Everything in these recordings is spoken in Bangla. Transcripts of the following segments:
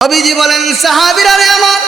নবীজি বলেন, সাহাবিরা রে আমার,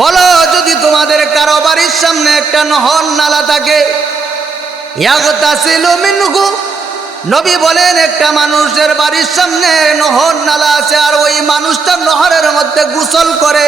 বলো যদি তোমাদের কারও বাড়ির সামনে একটা নহর নালা থাকে নবী বলেন, একটা মানুষের বাড়ির সামনে নহর নালা আছে আর ওই মানুষটা নহরের মধ্যে গোসল করে।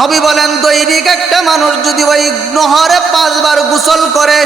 নবী বলেন, দৈনিক একটা মানুষ যদি ওই নহরে পাঁচবার গোসল করে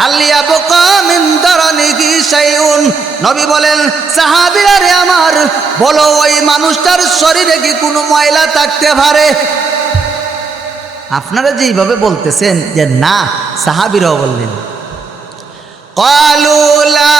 হালিয়া বোকা মিন্দরানিকি সাইউন নবী বলেন, সাহাবিরা রে আমার, বলো ওই মানুষটার শরীরে কি কোনো ময়লা থাকতে পারে? আপনারা যেইভাবে বলতেছেন যে না, সাহাবিরাও বললেন। কলুলা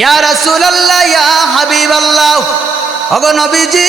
ইয়া রাসূলুল্লাহ, ইয়া হাবিবাল্লাহ। অগ নবীজি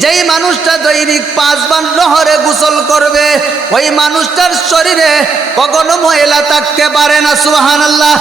যেই মানুষটা দৈনিক পাঁচবার নহরে গোসল করবে, ওই মানুষটার শরীরে কখনো ময়লা থাকতে পারে না, সুবহানাল্লাহ।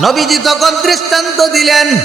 নবীজি তখন দৃষ্টান্ত দিলেন।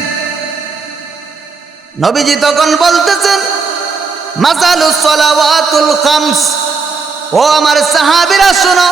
নবীজি তখন বলতেছেন মাসালুস সালাওয়াতুল খামস। ও আমার সাহাবীরা, শুনো।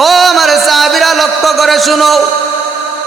ও আমার সাহাবীরা, লক্ষ্য করে শুনো।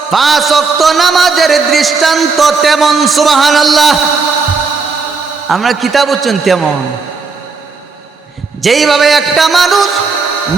পাঁচ অক্ত নামাজের দৃষ্টান্ত তেমন, সুবহানাল্লাহ। আমরা কিতাব হচ্ছেন তেমন। যেইভাবে একটা মানুষ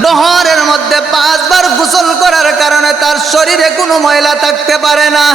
নহরের মধ্যে পাঁচবার গোসল করার কারণে তার শরীরে কোনো ময়লা থাকতে পারে না।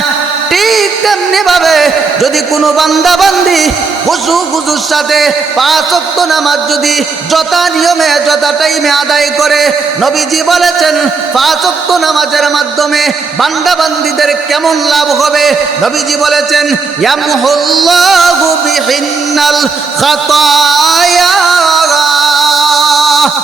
ঠিক তেমনি ভাবে যদি কোনো বান্দা বান্দি খুশু খুশুর সাথে পাঁচ অক্ত নামাজ যদি যথা নিয়মে, যথা টাইমে আদায় করে, নবীজি বলেছেন, পাঁচ অক্ত নামাজের মাধ্যমে বান্দা বান্দিদের কেমন লাভ হবে? নবীজি বলেছেন, ইয়ামহুল্লাহু বিহিন্নাল খাতায়া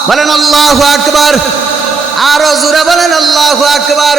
বলেন আল্লাহ আকবার। আরও জোরে বলেন আল্লাহ আকবার।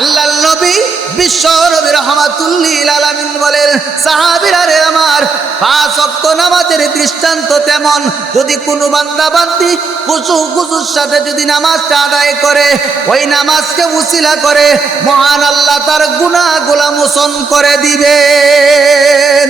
আল্লাহ নবী বিশ্ব নবী রহমাতুল্লিল আলামিন বলেন, সাহাবীরা রে আমার, পাঁচ ওয়াক্ত নামাজের দৃষ্টান্ত তেমন। যদি কোনো বান্দা বান্দি কুসু কুসুর সাথে যদি নামাজটা আদায় করে, ওই নামাজকে উসিলা করে, মহান আল্লাহ তার গুনাহগুলা মোচন করে দিবেন।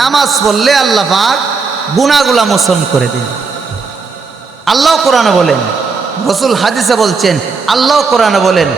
নামাজ পড়লে আল্লাহ পাক গুনাগুলা মোচন করে দিন আল্লাহ কোরআনে বলেন রসুল হাদিসে বলছেন আল্লাহ কোরআনে বলেন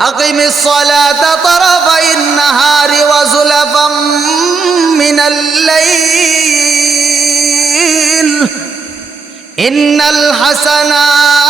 أقم الصلاة طرفي النهار وزلفا من الليل إن الحسنات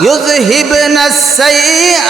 يذهبن السيئات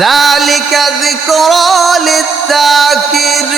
ذلك ذكرى للذاكرين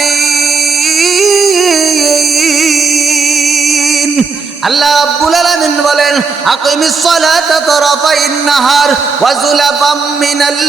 আল্লাহ রাব্বুল আলামিন বলেন, আকিমিস সালাতা তারাফাইন নাহার ওয়া যুলাফাম মিনাল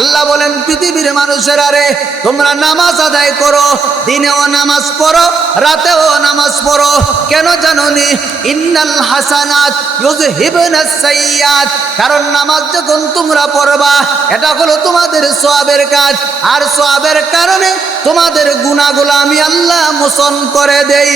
আল্লাহ বলেন, পৃথিবীর মানুষেরা রে, তোমরা নামাজ আদায় করো, দিনেও নামাজ পড়ো, রাতেও নামাজ পড়ো। কেন জানোনি? ইন্নাল হাসানাত ইউযহিবনাস সাইয়্যাত। কারণ নামাজ যখন তোমরা পড়বা, এটা হলো তোমাদের সওয়াবের কাজ। আর সওয়াবের কারণে তোমাদের গুনাহগুলো আমি আল্লাহ মোচন করে দেই।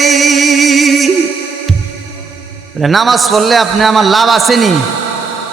নামাজ পড়লে আপনি আমার লাভ আসেনি।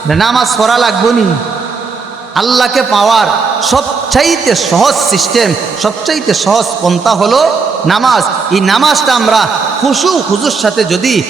নামাজ পড়া লাগবো নি। আল্লাহকে পাওয়ার সবচাইতে সহজ সিস্টেম, সবচাইতে সহজ পন্থা হলো নামাজ। এই নামাজটা আমরা খুশু খুজুর সাথে যদি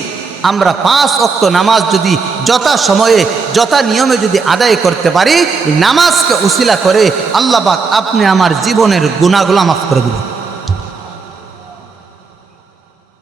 আমরা পাঁচ অক্ত নামাজ যদি যথা সময়ে যথা নিয়মে যদি আদায় করতে পারি নামাজকে উশিলা করে আল্লাহবাক আপনি আমার জীবনের গুণাগুলো মাফ করে দিবেন।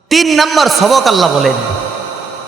তিন নম্বর সবক আল্লাহ বলেন।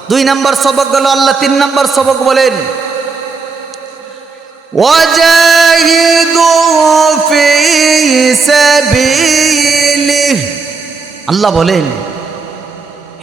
দুই নম্বর সবক গেল আল্লাহ, তিন নম্বর সবক বলেন। আল্লাহ বলেন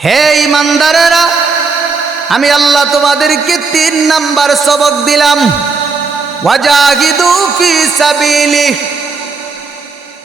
হে ইমানদারেরা, আমি আল্লাহ তোমাদেরকে তিন নাম্বার সবক দিলাম।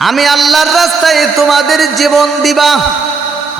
আমি আল্লাহর রাস্তায় তোমাদের জীবন দিবা,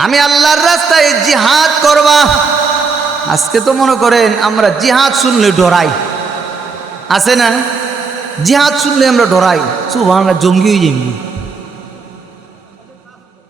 আমি আল্লাহর রাস্তায় জিহাদ করবা। আজকে তো মনে করেন আমরা জিহাদ শুনলে ডরাই। আছে না? জিহাদ শুনলে আমরা ডরাই। সুবাহ জঙ্গি হয়ে যাবি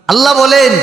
আল্লাহ বলেন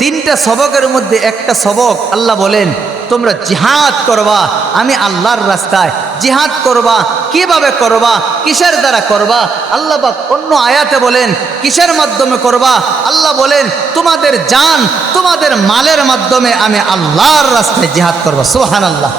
তিনটা সবকের মধ্যে একটা সবক আল্লাহ বলেন, তোমরা জিহাদ করবা, আমি আল্লাহর রাস্তায়। জিহাদ করবা, কীভাবে করবা, কিসের দ্বারা করবা? আল্লাহ অন্য আয়াতে বলেন, কিসের মাধ্যমে করবা? আল্লাহ বলেন, তোমাদের জান, তোমাদের মালের মাধ্যমে আমি আল্লাহর রাস্তায় জিহাদ করব। সোহান আল্লাহ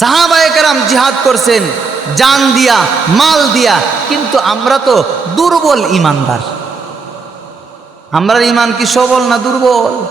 সাহাবায়কেরাম জিহাদ করছেন, জান দিয়া, মাল দিয়া, কিন্তু আমরা তো দুর্বল ইমানদার। আমরা ইমান কি সবল না দুর্বল?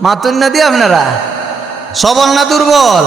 মাতুন না দিয়ে আপনারা। সবল না দুর্বল?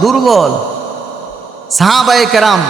দুর্বল। সাহাবায়কেরাম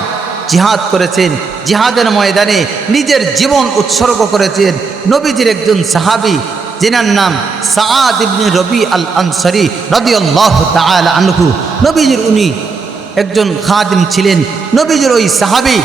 জিহাদ করেছেন, জিহাদের ময়দানে নিজের জীবন উৎসর্গ করেছেন। নবীজির একজন সাহাবি, যেনার নাম সাদ রবি আল আনসারি রদিয়াল্লাহ তাআলা আনহু। নবীজির উনি একজন খাদিম ছিলেন। নবীজির ওই সাহাবি,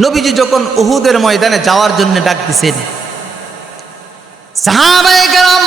নবীজি যখন উহুদের ময়দানে যাওয়ার জন্য ডাক দিছেন সাহাবায়কেরাম,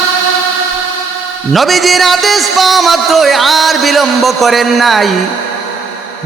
নবীজির আদেশ পাওয়া মাত্র আর বিলম্ব করেন নাই।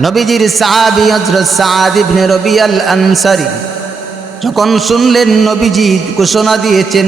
নবীজির সাহাবি হজরত সাদ ইবনে রবি আনসারি যখন শুনলেন নবীজি ঘোষণা দিয়েছেন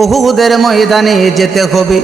ওহুদের ময়দানে যেতে হবে,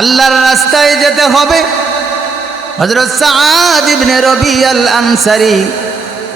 আল্লাহর রাস্তায় যেতে হবে হজরত সাদ ইবনে রবি আল আনসারি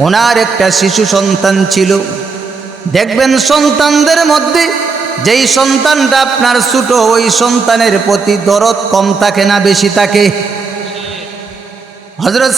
ওনার একটা শিশু সন্তান ছিল। দেখবেন সন্তানদের মধ্যে যেই সন্তানটা আপনার ছোট, ওই সন্তানের প্রতি দরদ কম থাকে না, বেশি থাকে? হজরত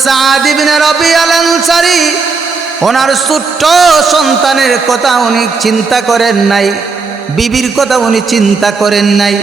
আনসারি ওনার ছোট্ট সন্তানের কথা উনি চিন্তা করেন নাই, বিবির কথা উনি চিন্তা করেন নাই।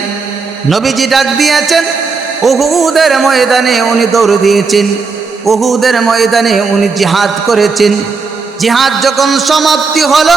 নবীজি ডাক দিয়েছেন, উহুদের ময়দানে উনি দৌড় দিয়েছেন, উহুদের ময়দানে উনি জিহাদ করেছেন। জিহাদ যখন সমাপ্তি হলো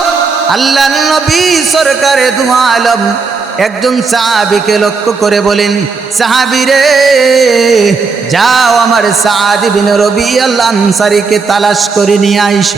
আল্লাহ নবী সরকারে ধোঁয়া আলম একজন সাহাবিকে লক্ষ্য করে বলেন, সাহাবি রে, যাও আমার সাহাদি বিন রবি আল্লাহ আনসারিকে তালাশ করে নিয়ে আইস।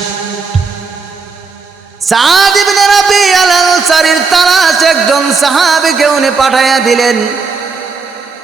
সাহাদি রবি আল আনসারির তালাশ একজন সাহাবিকে উনি পাঠাইয়া দিলেন।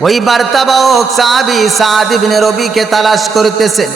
ওই বার্তাবাহক সাহাবি সাহাদি বিন রবিকে তালাশ করতেছেন।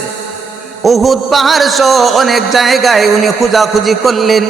উহুদ পাহাড় সহ অনেক জায়গায় উনি খোঁজাখুঁজি করলেন।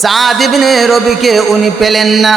সাদিবনে রবিকে উনি পেলেন না।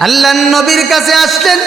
আল্লাহ নবীর কাছে আসলেন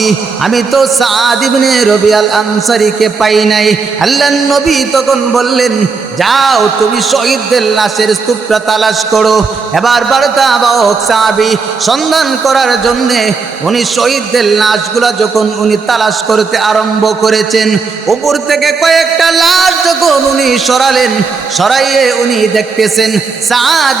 আমি তো সাদ ইবনে রবি আল আনসারিকে পাই নাই। আল্লাহ নবী তখন বললেন যাও, তুমি শহীদদের লাশের স্তূপটা তালাশ করো। এবার বার্তা বাহক সাহাবি সন্ধান করার জন্যে উনি শহীদদের লাশগুলা যখন উনি তালাশ করতে আরম্ভ করেছেন, উপর থেকে কয়েকটা লাশ যখন উনি সরালেন, সরাইয়ে উনি দেখতেছেন সাদ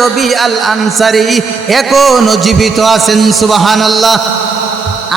রবি আল আনসারি এখনও জীবিত আছেন সুবাহান আল্লাহ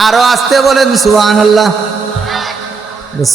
আরও আসতে বলেন সুবাহান আল্লাহ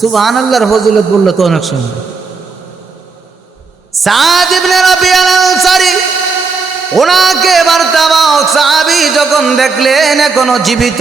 সুবাহান আল্লাহর ফজিলত বলল তো অনেক সময় সাদ ইবনে রবি আল আনসারি, ওনাকে বার্তাবাহক সাহাবি যখন দেখলেন, এখনও জীবিত,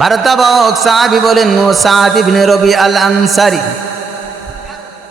বার্তাবাহক সাহাবি বলেন, ও সাদ ইবনে রবি আল আনসারি,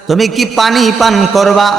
তুমি কি পানি পান করবা?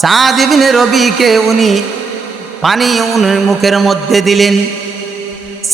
সাদ ইবনে রবিকে উনি পানি উনি মুখের মধ্যে দিলেন।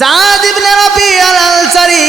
সাদ ইবনে রবি আল আনসারি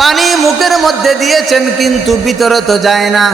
পানি মুখের মধ্যে দিয়েছেন, কিন্তু ভিতরে তো যায় না।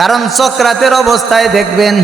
কারণ চক্রাতের অবস্থায় দেখবেন,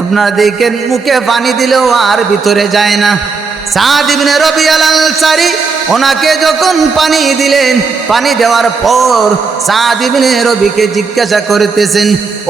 আপনারা দেখেন মুখে পানি দিলেও আর ভিতরে যায় না। সাদ ইবনে রবি আনসারি ওনাকে যখন পানি দিলেন, পানি দেওয়ার পর সাদ ইবনে রবিকে জিজ্ঞাসা করতেছেন,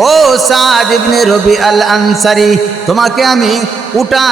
ও সাদ ইবনে রবি আল আনসারি তোমাকে আমি উঠা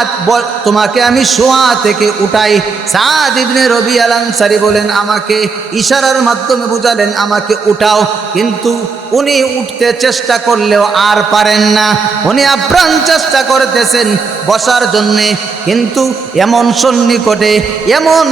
তোমাকে আমি শোয়া থেকে উঠাই। সাদ ইবনে রবি আল আনসারি বলেন, আমাকে ইশারার মাধ্যমে বুঝালেন, আমাকে উঠাও, কিন্তু উনি উঠতে চেষ্টা করলেও আর পারেন না। উনি আপ্রাণ চেষ্টা করতেছেন বসার জন্যে, কিন্তু এমন সন্নিকটে, এমন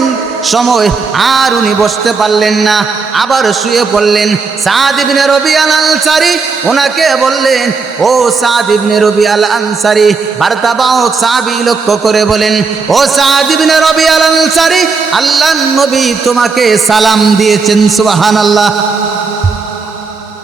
সময় আর উনি বসতে পারলেন না, আবার শুয়ে পড়লেন। সাদ ইবনে রবি আল আনসারি ওনাকে বললেন, ও সাদ ইবনে রবি আল আনসারি, বার্তাবাহক সাহাবি লক্ষ্য করে বলেন, ও সাদ ইবনে রবি আল আনসারি আল্লাহ নবী তোমাকে সালাম দিয়েছেন সুবাহান আল্লাহ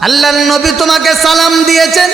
আল্লাহ নবী তোমাকে সালাম দিয়েছেন।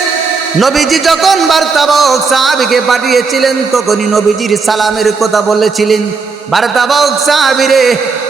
নবীজি যখন বার্তাবাহক সাহাবিকে পাঠিয়েছিলেন, তখনই নবীজির সালামের কথা বলেছিলেন। বার্তাবাহক সাহাবিরে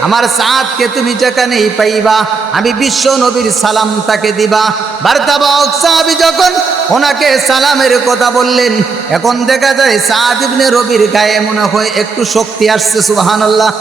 আমার সাদকে তুমি যেখানেই পাইবা আমি বিশ্ব নবীর সালাম তাকে দিবা। বার্তাবাহক সাহাবি যখন ওনাকে সালামের কথা বললেন এখন দেখা যায় সাদ, ইবনে রবির গায়ে মনে হয় একটু শক্তি আসছে বলেন সুবহানাল্লাহ।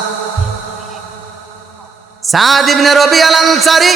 সাদ ইবনে রবি আল আনসারি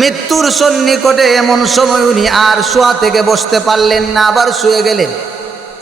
মৃত্যুর সন্নিকটে এমন সময় উনি আর শোয়া থেকে বসতে পারলেন না আবার শুয়ে গেলেন।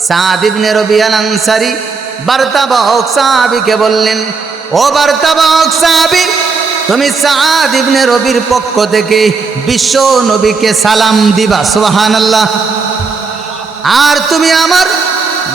সাদ ইবনে রবি আল আনসারি বার্তাবাহক সাহাবিকে বললেন, ও বার্তাবাহক সাহাবি, তুমি সাদ ইবনে রবির পক্ষ থেকে বিশ্ব নবীকে সালাম দিবা, সুবহানাল্লাহ। আর তুমি আমার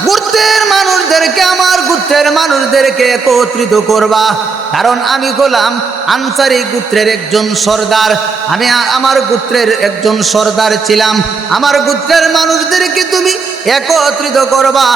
গুত্রের মানুষদেরকে, আমার গুত্রের মানুষদেরকে একত্রিত করবা। কারণ আমি গোলাম, আনসারি গুত্রের একজন সর্দার। আমি আমার গুত্রের একজন সর্দার ছিলাম। আমার গুত্রের মানুষদেরকে তুমি একত্রিত করবা।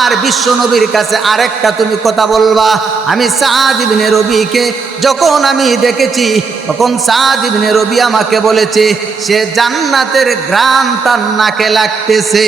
আর বিশ্ব নবীর কাছে আরেকটা তুমি কথা বলবা। আমি সাদ ইবনে রবিকে যখন আমি দেখেছি, তখন সাদ ইবনে রবি আমাকে বলেছে, সে জান্নাতের গ্রাম তার নাকে লাগতেছে।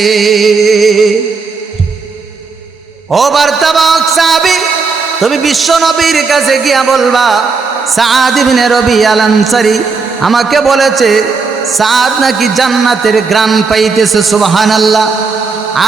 ও বার্তাবাহক সাহাবি, তুমি বিশ্ব নবীর কাছে গিয়া বলবা, সাদ ইবনে রবি আল আনসারি আমাকে বলেছে সাদ নাকি জান্নাতের গ্রাম পাইতেছে, সুবহানাল্লাহ।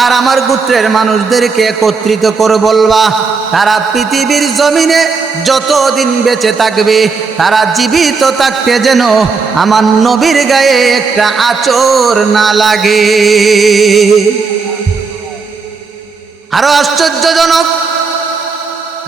আর আমার গোত্রের মানুষদেরকে একত্রিত করে বলবা, তারা পৃথিবীর জমিনে যতদিন বেঁচে থাকবে, তারা জীবিত থাকতে যেন আমার নবীর গায়ে একটা আচর না লাগে। আরও আশ্চর্যজনক,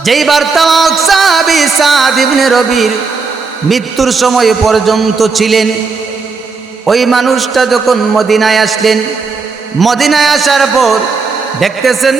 যেই ইবনে রবির মৃত্যুর সময় পর্যন্ত ছিলেন ওই মানুষটা যখন মদিনায় আসলেন, মদিনায় আসার পর দেখতেছেন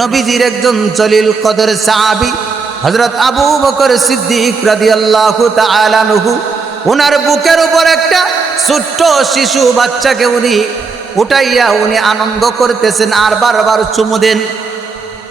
নবীজির একজন জলিল কদর সাহাবি হজরত আবু বকর সিদ্দিক রাদিয়াল্লাহু তাআলাহু ওনার বুকের উপর একটা ছোট্ট শিশু বাচ্চাকে উনি উঠাইয়া উনি আনন্দ করতেছেন আর বারবার চুমু দেন।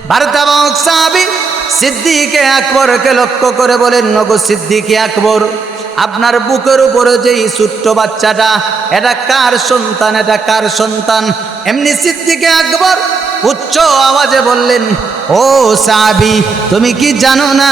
বার্তাবাহক সাহাবি সিদ্দিকে আকবরকে লক্ষ্য করে বলেন, নগো সিদ্দিকে আকবর। আপনার বুকের উপরে যেই ছোট্ট বাচ্চাটা, এটা কার সন্তান, এটা কার সন্তান? এমনি সিদ্দিকে আকবর উচ্চ আওয়াজে বললেন, ও সাহাবি, তুমি কি জানো না,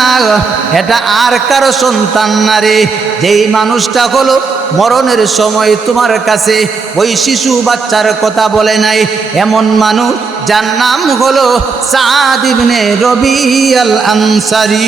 এটা আর কারও সন্তান না রে? যেই মানুষটা হলো মরণের সময় তোমার কাছে, ওই শিশু বাচ্চার কথা বলে নাই। এমন মানুষ যার নাম হলো সাদিবনে রবি আল আনসারি।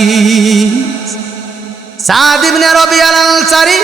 সাদ ইবনে রবি আল আনসারি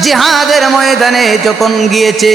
জিহাদের ময়দানে যখন গিয়েছে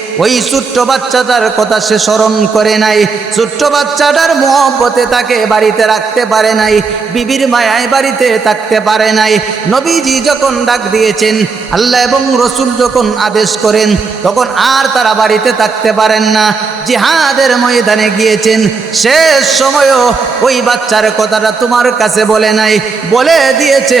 ওই ছোট্ট বাচ্চাটার কথা সে স্মরণ করে নাই। ছোট্ট বাচ্চাটার মহব্বতে তাকে বাড়িতে রাখতে পারে নাই, বিবির মায়ায় বাড়িতে থাকতে পারে নাই। নবীজি যখন ডাক দিয়েছেন, আল্লাহ এবং রসুল যখন আদেশ করেন, তখন আর তারা বাড়িতে থাকতে পারেন না। জিহাদের ময়দানে গিয়েছেন। শেষ সময়ও ওই বাচ্চার কথাটা তোমার কাছে বলে নাই। বলে দিয়েছে,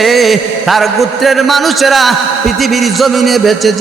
তার গোত্রের মানুষেরা পৃথিবীর জমিনে বেঁচে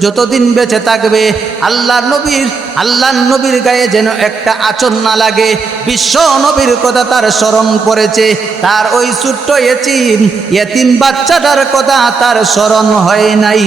যতদিন বেঁচে থাকবে, আল্লাহ নবীর আল্লাহ নবীর গায়ে যেন একটা আচর না লাগে। বিশ্ব নবীর কথা তার স্মরণ করেছে, তার ওই ছোট্ট এতিম এতিম বাচ্চাটার কথা তার স্মরণ হয় নাই।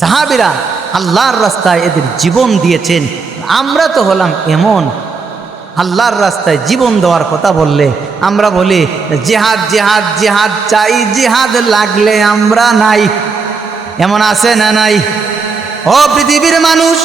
সাহাবিরা আল্লাহর রাস্তায় এদের জীবন দিয়েছেন। আমরা তো হলাম এমন। আল্লাহর রাস্তায় জীবন দেওয়ার কথা বললে, আমরা বলি, জেহাদ জেহাদ জেহাদ চাই, জেহাদ লাগলে আমরা নাই। এমন আছে না নাই? ও পৃথিবীর মানুষ,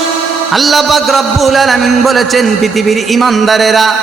আল্লাহ রব্বুল আলামিন বলেছেন, পৃথিবীর ইমানদারেরা,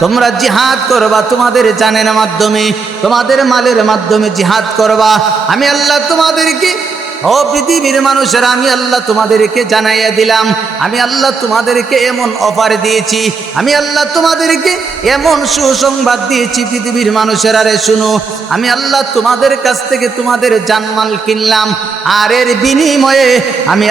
তোমরা জিহাদ করবা, তোমাদের জানের মাধ্যমে, তোমাদের মালের মাধ্যমে জিহাদ করবা। আমি আল্লাহ তোমাদেরকে ও পৃথিবীর মানুষেরা, আমি আল্লাহ তোমাদেরকে জানাইয়া দিলাম। আমি আল্লাহ তোমাদেরকে এমন অফার দিয়েছি। আমি আল্লাহ তোমাদেরকে এমন সুসংবাদ দিয়েছি পৃথিবীর মানুষের। আরে শুনো, আমি আল্লাহ তোমাদের কাছ থেকে তোমাদের জানমাল কিনলাম। আর এর বিনিময়ে আমি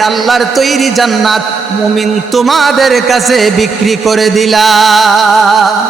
আল্লাহর তৈরি জান্নাত মুমিন তোমাদের কাছে বিক্রি করে দিলাম।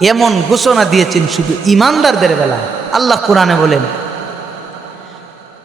এমন ঘোষণা দিয়েছেন শুধু ইমানদারদের বেলায়। আল্লাহ কোরআনে বলেন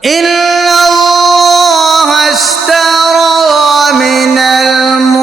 إن الله اشترى من المؤمنين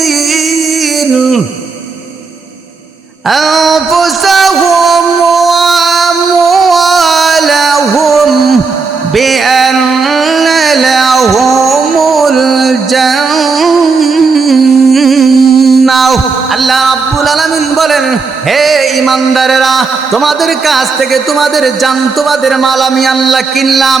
আল্লাহ আব্বুল আলামিন বলেন, হে ইমানদারেরা তোমাদের কাছ থেকে তোমাদের জান, তোমাদের মাল আমি আল্লাহ কিনলাম।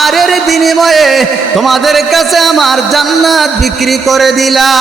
আর এর বিনিময়ে তোমাদের কাছে আমার জান্নাত বিক্রি করে দিলাম।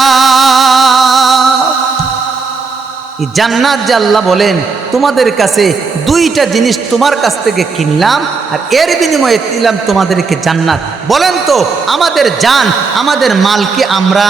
জান্নাত যে আল্লাহ বলেন, তোমাদের কাছে দুইটা জিনিস তোমার কাছ থেকে কিনলাম, আর এর বিনিময়ে দিলাম তোমাদেরকে জান্নাত। বলেন তো, আমাদের জান, আমাদের মাল কি আমরা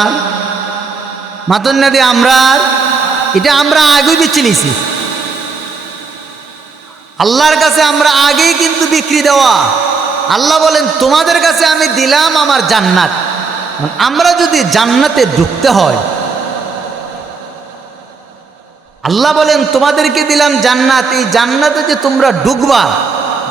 মাতন্যাদি আমরা এটা আমরা আগেই বিচিলিছি আল্লাহর কাছে আমরা আগেই কিন্তু বিক্রি দেওয়া। আল্লাহ বলেন, তোমাদের কাছে আমি দিলাম আমার জান্নাত। আমরা যদি জান্নাতে ঢুকতে হয়, আল্লাহ বলেন, তোমাদেরকে দিলাম জান্নাত। এই জান্নাতে যে তোমরা ঢুকবা,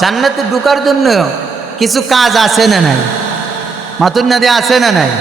জান্নাতে ঢুকার জন্য কিছু কাজ আছে না নাই? মাতুর নদী আছে না নাই?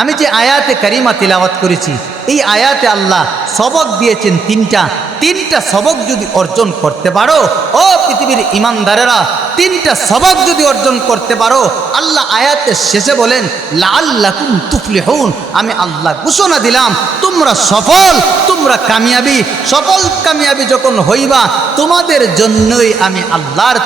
আমি যে আয়াতে কারিমা তিলাওয়াত করেছি, এই আয়াতে আল্লাহ সবক দিয়েছেন তিনটা তিনটা সবক যদি অর্জন করতে পারো, ও পৃথিবীর ইমানদারেরা, তিনটা সবক যদি অর্জন করতে পারো, আল্লাহ আয়াতের শেষে বলেন লাল্লাকুম তুফলি হউন আমি আল্লাহ ঘোষণা দিলাম, তোমরা সফল, তোমরা কামিয়াবি, সফল কামিয়াবি যখন হইবা, তোমাদের জন্যই আমি আল্লাহর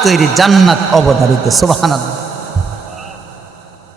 তৈরি জান্নাত অবধারিত সোবাহান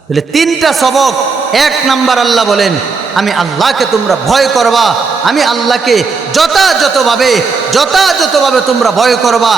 তাহলে তিনটা সবক এক নাম্বার আল্লাহ বলেন আমি আল্লাহকে তোমরা ভয় করবা আমি আল্লাহকে যথাযথভাবে যথাযথভাবে তোমরা ভয় করবা।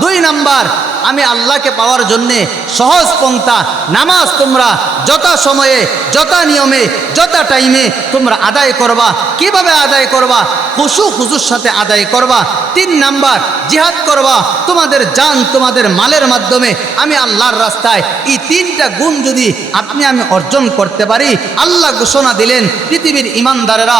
দুই নাম্বার, আমি আল্লাহকে পাওয়ার জন্যে সহজ পন্থা, নামাজ তোমরা যথা সময়ে, যথা নিয়মে, যথা টাইমে তোমরা আদায় করবা। কীভাবে আদায় করবা? খুশু খুশুর সাথে আদায় করবা। তিন নাম্বার, জিহাদ করবা। তোমাদের জান তোমাদের মালের মাধ্যমে আমি আল্লাহর রাস্তায় এই তিনটা গুণ যদি আপনি আমি অর্জন করতে পারি, আল্লাহ ঘোষণা দিলেন পৃথিবীর ইমানদারেরা,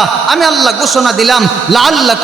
আমি আল্লাহ ঘোষণা দিলাম লাল্লা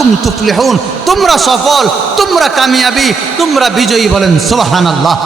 তোমরা সফল, তোমরা কামিয়াবি, তোমরা বিজয়ী বলেন সোহান আল্লাহ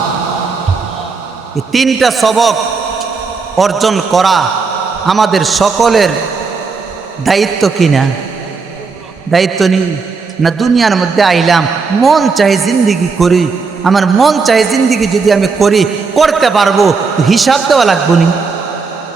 এই তিনটা সবক অর্জন করা আমাদের সকলের দায়িত্ব কিনা? দায়িত্ব নেই না দুনিয়ার মধ্যে আইলাম, মন চাই জিন্দিগি করি, আমার মন চাই জিন্দিগি যদি আমি করি, করতে পারব হিসাব দেওয়া লাগবো নি?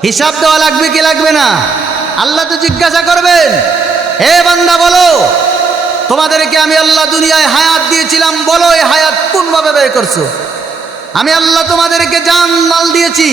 হিসাব দেওয়া লাগবে কি লাগবে না? আল্লাহ তো জিজ্ঞাসা করবেন হে বান্দা বলো তোমাদেরকে আমি আল্লাহ দুনিয়ায় হায়াত দিয়েছিলাম, বলো এই হায়াত কোনভাবে ব্যয় করছ? আমি আল্লাহ তোমাদেরকে জান মাল দিয়েছি।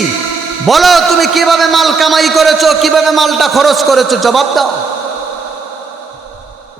বলো তুমি কীভাবে মাল কামাই করেছ, কীভাবে মালটা খরচ করেছ, জবাব দাও।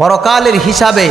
পরকালের হিসাবে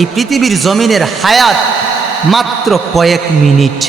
এই পৃথিবীর জমিনের হায়াত মাত্র কয়েক মিনিট।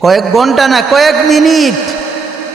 কয়েক ঘণ্টা না, কয়েক মিনিট।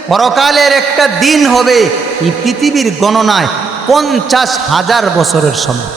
পরকালের একটা দিন হবে এই পৃথিবীর গণনায় পঞ্চাশ হাজার বছরের সময়।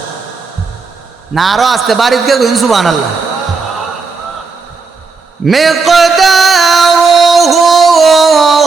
না আরো আসতে বাড়িতে গেছেন সুবান আল্লাহ مقداره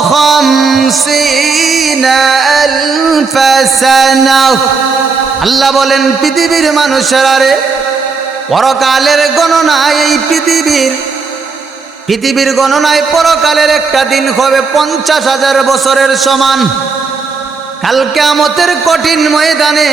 خمسين ألف سنة আল্লাহ বলেন পৃথিবীর মানুষেরা রে পরকালের গণনায় এই পৃথিবীর পৃথিবীর গণনায় পরকালের একটা দিন হবে পঞ্চাশ হাজার বছরের সমান কালকে আমতের কঠিন ময়দানে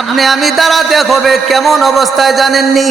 আপনি আমি দাঁড়াতে হবে কেমন অবস্থায় জানেননি?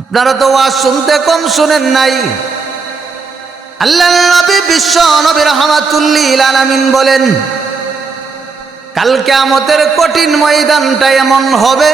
আপনারা তো ওয়াজ শুনতে কম শুনেন নাই। আল্লাহ নবী বিশ্ব নবী রহমাতুল্লিল আলামিন বলেন কালকে আমতের কঠিন ময়দানটা এমন হবে,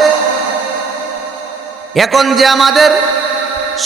এখন যে আমাদের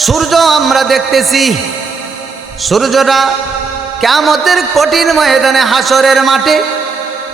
সূর্য আমরা দেখতেছি, সূর্যটা কেমতের কঠিন ময়দানে হাসরের মাঠে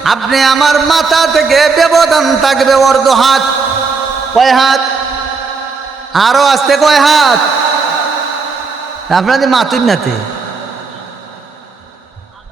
আপনি আমার মাথা থেকে ব্যবধান থাকবে, অর্ধ হাত। কয় হাত? আরও আসতে কয় হাত? আপনাদের মাতুর নাতে।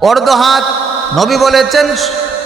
অর্ধ হাত। নবী বলেছেন,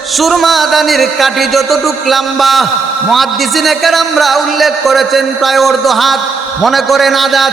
সুরমা দানির কাঠি যতটুক লম্বা মহাদিসিনে আমরা উল্লেখ করেছেন, প্রায় অর্ধ হাত। মনে করেন আদাত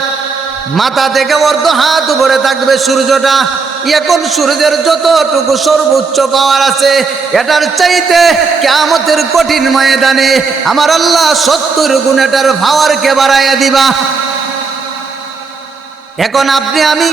মাথা থেকে অর্ধ হাত উপরে থাকবে সূর্যটা। এখন সূর্যের যতটুকু সর্বোচ্চ পাওয়ার আছে, এটার চাইতে কেমতের কঠিন ময়দানে আমার আল্লাহ সত্তর গুণ এটার ভাওয়ারকে বাড়াইয়া দিবা। এখন আপনি, আমি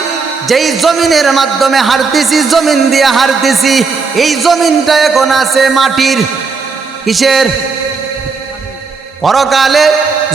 যেই জমিনের মাধ্যমে হারতেছি জমিন দিয়ে হারতেছি এই জমিনটা এখন আছে মাটির। কিসের? পরকালে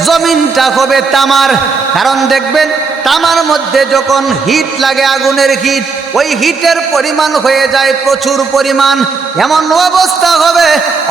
জমিনটা হবে তামার। কারণ দেখবেন, তামার মধ্যে যখন হিট লাগে আগুনের হিট, ওই হিটের পরিমাণ হয়ে যায় প্রচুর পরিমাণ। এমন অবস্থা হবে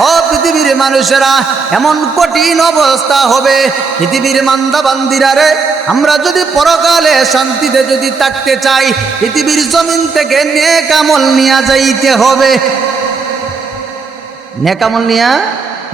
ও পৃথিবীর মানুষেরা, এমন কঠিন অবস্থা হবে। পৃথিবীর মান্দাবান্দিরা রে, আমরা যদি পরকালে শান্তিতে যদি থাকতে চাই, পৃথিবীর জমিন থেকে নেকামল নিয়ে যাইতে হবে। নেকামল নিয়া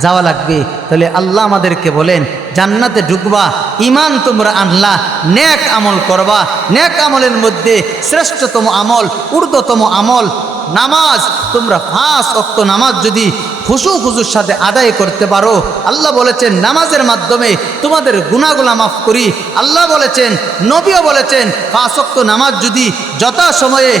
যাওয়া লাগবে। তাহলে আল্লাহ আমাদেরকে বলেন, জান্নাতে ঢুকবা ইমান তোমরা আনলা ন্যাক আমল করবা। ন্যাক আমলের মধ্যে শ্রেষ্ঠতম আমল, ঊর্ধ্বতম আমল নামাজ, তোমরা পাঁচ অক্ত নামাজ যদি খুশু খুশুর সাথে আদায় করতে পারো, আল্লাহ বলেছেন, নামাজের মাধ্যমে তোমাদের গুণাগুলা মাফ করি। আল্লাহ বলেছেন, নবীও বলেছেন, পাঁচ অক্ত নামাজ যদি যথা সময়ে,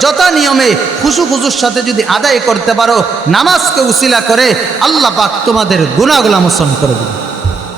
যথা নিয়মে খুশু খুশুর সাথে যদি আদায় করতে পারো, নামাজকে উসিলা করে আল্লাহ পাক তোমাদের গুণাগুলা মোচন করে দেবে।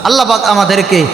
আল্লাহ পাক আমাদেরকে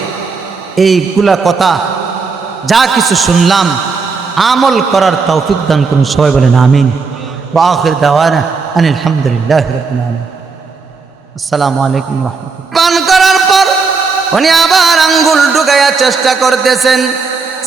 এইগুলা কথা, যা কিছু শুনলাম, আমল করার তৌফিক দান করুন। সবাই বলেন, আমিন। আলহামদুলিল্লাহ রাব্বিল আলামিন আসসালামু আলাইকুম রহমতুল্লাহ পান করার পর উনি আবার আঙ্গুল ঢুকাইয়া চেষ্টা করতেছেন।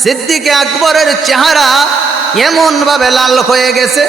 সিদ্দিকে আকবরের চেহারা এমনভাবে লাল হয়ে গেছে,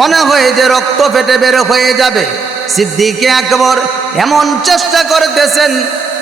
মনে হয় যে রক্ত ফেটে বের হয়ে যাবে। সিদ্দিকে আকবর এমন চেষ্টা করতেছেন,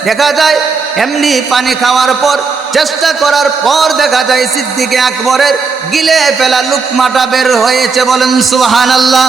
দেখা যায় এমনি পানি খাওয়ার পর চেষ্টা করার পর দেখা যায় সিদ্দিকে আকবরের গিলে ফেলা লুকমাটা বের হয়েছে বলেন সুহান আল্লাহ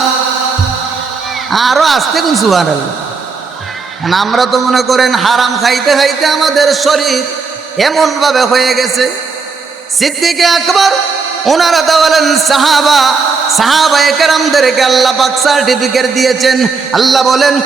আরও আসতে কোন সুহান আল্লাহ আমরা তো মনে করেন হারাম খাইতে খাইতে আমাদের শরীর এমনভাবে হয়ে গেছে। সিদ্দিকে আকবর ওনারা তো বলেন, সাহাবা সাহাবা একরামদেরকে আল্লাহ পাক সার্টিফিকেট দিয়েছেন। আল্লাহ বলেন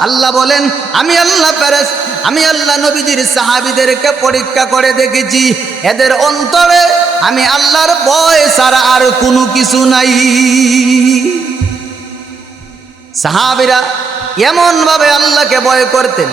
আল্লাহ বলেন, আমি আল্লাহ পেরেস আমি আল্লাহ নবীজির সাহাবীদেরকে পরীক্ষা করে দেখেছি। এদের অন্তরে আমি আল্লাহর ভয় ছাড়া আর কোনো কিছু নাই। সাহাবিরা এমনভাবে আল্লাহকে ভয় করতেন।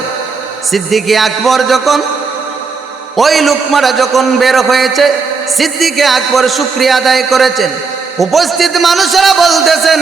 সিদ্দিকে আকবর যখন ওই লুকমারা যখন বের হয়েছে, সিদ্দিকে আকবর শুক্রিয়া আদায় করেছেন। উপস্থিত মানুষেরা বলতেছেন,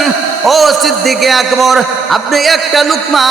ও সিদ্দিকে আকবর, আপনি একটা লুকমা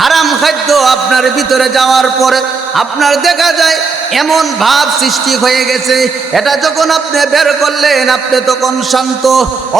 হারাম খাদ্য আপনার ভিতরে যাওয়ার পরে আপনার দেখা যায় এমন ভাব সৃষ্টি হয়ে গেছে। এটা যখন আপনি বের করলেন, আপনি তখন শান্ত।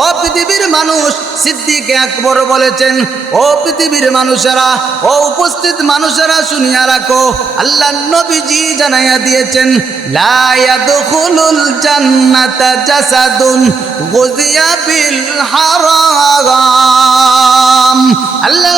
ও পৃথিবীর মানুষ, সিদ্দিকে আকবর বলেছেন, ও পৃথিবীর মানুষেরা, ও উপস্থিত মানুষেরা শুনিয়া রাখো, আল্লাহ নবীজি জানাইয়া দিয়েছেন, লা ইয়াদখুলুল জান্নাতা জাসাদুন গুজিয়া বিল হারাম। আল্লাহ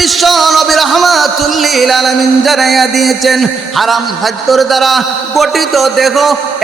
বিশ্ব নবী রহমাতুল্লিল আলমিন জানাইয়া দিয়েছেন, হারাম খাদ্যর দ্বারা গঠিত দেহ,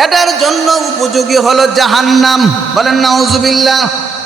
এটার জন্য উপযোগী হলো জাহান্নাম। বলেন, নাউজুবিল্লাহ।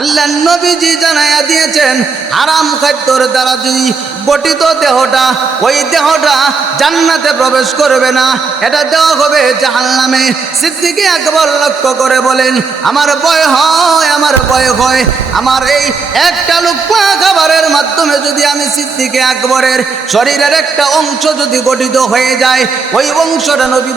আল্লাহ নবীজি জানাইয়া দিয়েছেন, হারাম খাদ্যর দ্বারা যদি গঠিত দেহটা, ওই দেহটা জান্নাতে প্রবেশ করবে না। এটা দেওয়া হবে জাহান্নামে। সিদ্দিকে একবার লক্ষ্য করে বলেন, আমার বয় হয়, আমার বয় হয়। আমার এই একটা লুকমা খাবারের মাধ্যমে যদি আমি সিদ্দিকে আকবরের শরীরের একটা অংশ যদি গঠিত হয়ে যায়, ওই অংশটা নবী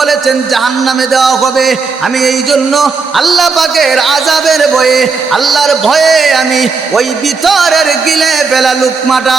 বলেছেন জাহান্নামে দেওয়া হবে। আমি এই জন্য আল্লাহ পাকের আজাবের বয়ে আল্লাহর ভয়ে আমি ওই বিতরের গিলে বেলা লুকমাটা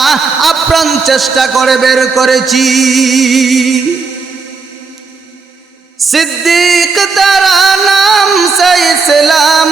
আপ্রাণ চেষ্টা করে বের করেছি। সিদ্দিক তারা নাম সেই সেলাম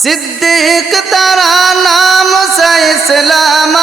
সিদ্দিক তারা নাম সেই সেলাম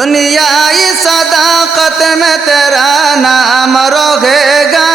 दुनियाई सदाकत में तेरा नाम रोगेगा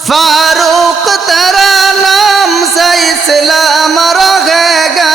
फारूक तेरा नाम से इस्लाम रहेगा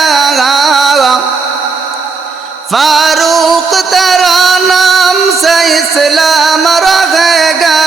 फारूक तेरा नाम से इस्लाम रहेगा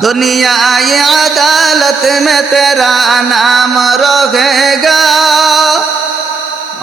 दुनिया ये अदालत में तेरा नाम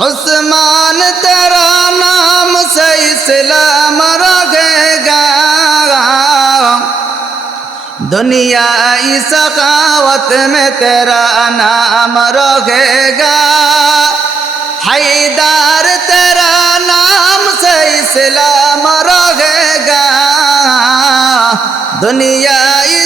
عثمان تیرا نام سے اسلام رکھے گا دنیا سخاوت میں تیرا نام رکھے گا حیدار تیرا نام سے اسلام رکھے گا दुनिया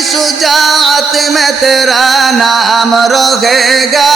शुजात में तेरा नाम रहेगा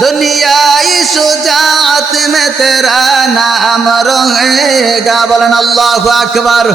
दुनिया शुजात में तेरा नाम रहेगा বলেন আল্লাহু আকবার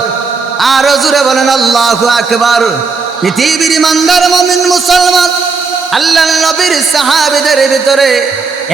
আর জুড়ে বলেন আল্লাহু আকবার পৃথিবীর ইমানদার মুমিন মুসলমান আল্লাহ নবীর সাহাবীদের ভিতরে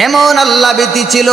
এমন আল্লাহ ভীতি ছিল,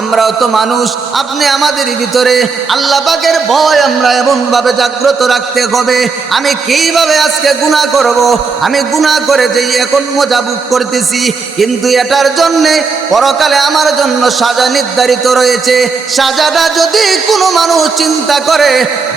আমরাও তো মানুষ। আপনি আমাদের ভিতরে আল্লাহ পাকের ভয় আমরা এমনভাবে জাগ্রত রাখতে হবে। আমি কীভাবে আজকে গুণা করব? আমি গুণা করে যেই এখন মজা বুক করতেছি। কিন্তু এটার জন্যে পরকালে আমার জন্য সাজা নির্ধারিত রয়েছে। সাজাটা যদি কোনো মানুষ চিন্তা করে,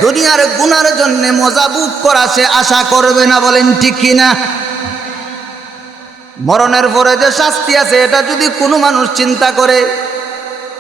দুনিয়ার গুনার জন্য মজা বুক করা সে আশা করবে না বলেন ঠিক কিনা? মরণের পরে যে শাস্তি আছে এটা যদি কোনো মানুষ চিন্তা করে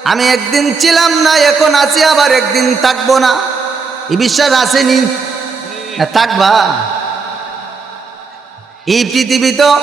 আমি একদিন ছিলাম না এখন আছি আবার একদিন থাকব না। এই বিশ্বাস আসেনি? হ্যাঁ, থাকবা। এই পৃথিবী তো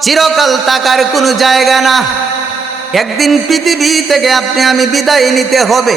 চিরকাল থাকার কোনো জায়গা না। একদিন পৃথিবী থেকে আপনি আমি বিদায় নিতে হবে।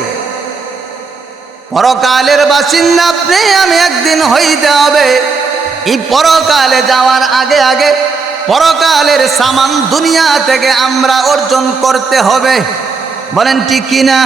পরকালের বাসিন্দা আপনি আমি একদিন হইতে হবে। এই পরকালে যাওয়ার আগে আগে পরকালের সামান দুনিয়া থেকে আমরা অর্জন করতে হবে। বলেন, ঠিক কিনা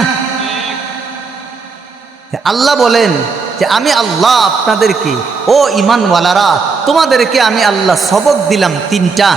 আল্লাহ বলেন যে, আমি আল্লাহ আপনাদেরকে, ও ইমানওয়ালারা তোমাদেরকে আমি আল্লাহ সবক দিলাম তিনটা।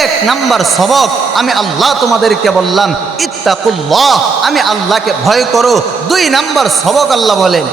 এক নাম্বার সবক আমি আল্লাহ তোমাদেরকে বললাম, ইত্তাকুল্লাহ, আমি আল্লাহকে ভয় করো। দুই নাম্বার সবক আল্লাহ বলেন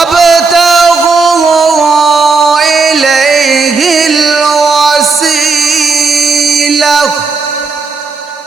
অবতা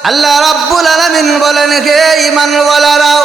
আল্লাহ রাব্বুল আলামিন বলেন, হে ইমান ওয়ালারাও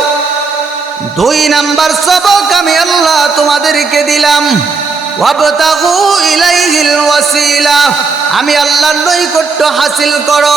দুই নাম্বার সবক আমি আল্লাহ তোমাদেরকে দিলাম। আমি আল্লাহর নৈকট্য হাসিল করো।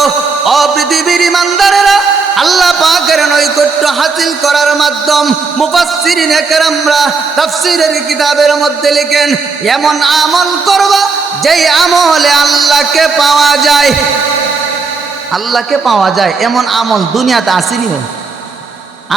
ও পৃথিবীর ইমানদারেরা আল্লাহ পাকের নৈকট্য হাসিল করার মাধ্যম মুফাসসিরিন একরামরা তাফসীরের কিতাবের মধ্যে লিখেন, এমন আমল করবা যেই আমলে আল্লাহকে পাওয়া যায়। আল্লাহকে পাওয়া যায়, এমন আমল দুনিয়াতে আসেনি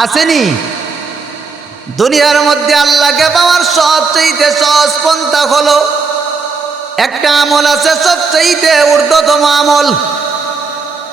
আসেনি? দুনিয়ার মধ্যে আল্লাহকে পাওয়ার সবচেয়ে সহজ পন্থা হলো, একটা আমল আছে সবচেয়ে ঊর্ধ্বতম আমল।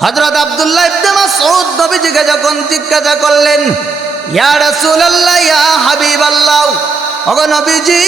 হজরত আব্দুল্লাহ ইবনে মাসউদ নবীজিকে যখন জিজ্ঞাসা করলেন, ইয়া রাসূলুল্লাহ, ইয়া হাবিবাল্লাহ? ওগো নবীজি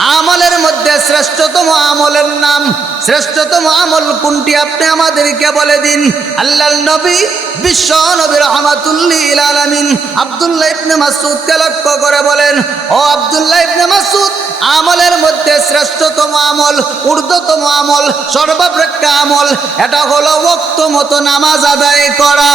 আমলের মধ্যে শ্রেষ্ঠতম আমলের নাম, শ্রেষ্ঠতম আমল কোনটি আপনি আমাদেরকে বলে দিন? আল্লাহ নবী, বিশ্ব নবী রহমাতুল্লিল আলামিন আব্দুল্লাহ ইবনে মাসউদকে লক্ষ্য করে বলেন, ও আব্দুল্লাহ ইবনে মাসউদ, আমলের মধ্যে শ্রেষ্ঠতম আমল, ঊর্ধ্বতম আমল, সর্বাপেক্ষা আমল, এটা হলো বক্ত মতো নামাজ আদায় করা।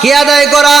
কি আদায় করা?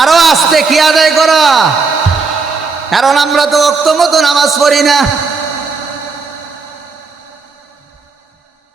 আরও আস্তে কি আদায় করা? কারণ আমরা তো বক্ত মতো নামাজ পড়ি না।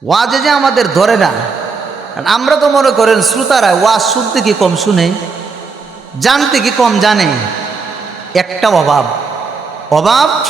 ওয়াজে যে আমাদের ধরে না। আমরা তো মনে করেন শ্রোতারা ওয়াজ শুনতে কি কম শুনে, জানতে কি কম জানে। একটা অভাব। অভাব,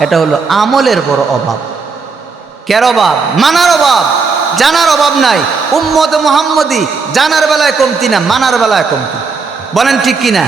এটা হলো আমলের বড় অভাব। কের অভাব? মানার অভাব। জানার অভাব নাই। উম্মদ মোহাম্মদি জানার বেলায় কমতি না, মানার বেলায় কমতি। বলেন ঠিক কিনা?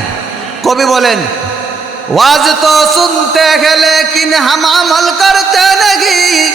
কবি বলেন वाज तो सुनते हैं लेकिन हम अमल करते नहीं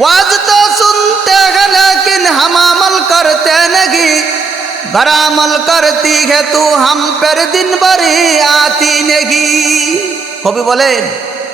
वाज तो सुनते हैं लेकिन हम अमल करते नहीं बरामल करती है तू हम पर दिन भरी आती नहीं कभी बोले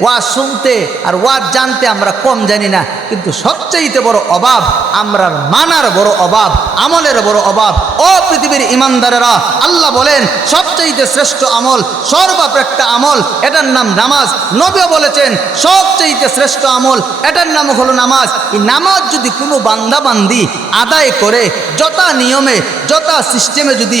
ওয়াজ শুনতে আর ওয়াজ জানতে আমরা কম জানি না, কিন্তু সবচেয়ে বড় অভাব আমরা মানার বড় অভাব, আমলের বড় অভাব। ও পৃথিবীর ইমানদারেরা, আল্লাহ বলেন সবচেয়ে শ্রেষ্ঠ আমল, সর্বাপেক্ষা আমল, এটার নাম নামাজ। নবী বলেছেন সবচেয়ে শ্রেষ্ঠ আমল, এটার নাম হলো নামাজ। এই নামাজ যদি কোনো বান্দাবান্দি আদায় করে, যথা নিয়মে, যথা সিস্টেমে যদি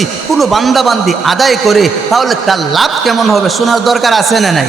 কোনো বান্দাবান্দি আদায় করে, তাহলে তার লাভ কেমন হবে, শোনার দরকার আছে না নাই?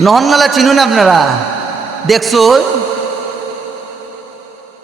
নহর নালা চিনুন আপনারা। দেখছ?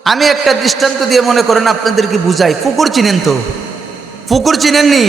আমি একটা দৃষ্টান্ত দিয়ে মনে করেন আপনাদেরকে বুঝাই। পুকুর চিনেন তো? পুকুর চিনেননি?